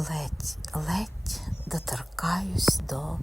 ледь-ледь доторкаюсь до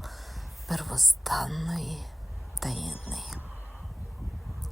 первозданної таїни.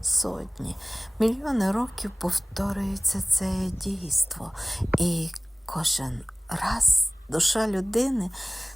Сотні, мільйони років повторюється це дійство, і кожен раз душа людини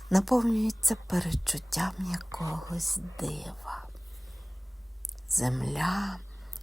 наповнюється перечуттям якогось дива. Земля,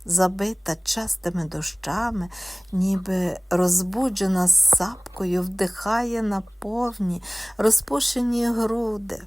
забита частими дощами, ніби розбуджена сапкою, вдихає на повні, розпушені груди,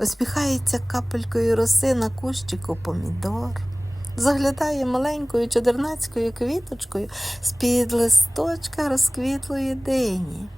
усміхається капелькою роси на кущику помідор, заглядає маленькою чудернацькою квіточкою з-під листочка розквітлої дині.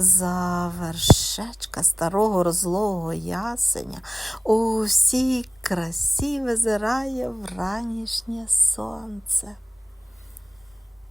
За вершечка старого розлогого ясеня у всій красі визирає вранішнє сонце.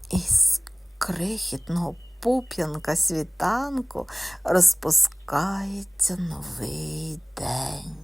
Із крихітного пуп'янка світанку розпускається новий день.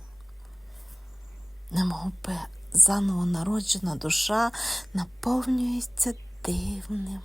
Немовби заново народжена душа наповнюється дивним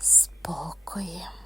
спокоєм.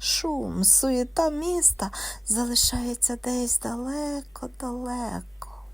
Шум, суєта міста залишається десь далеко-далеко.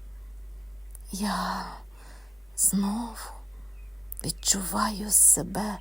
Я знову відчуваю себе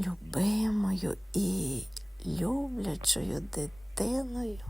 любимою і люблячою дитиною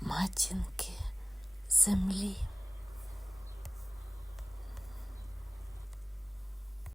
матінки землі.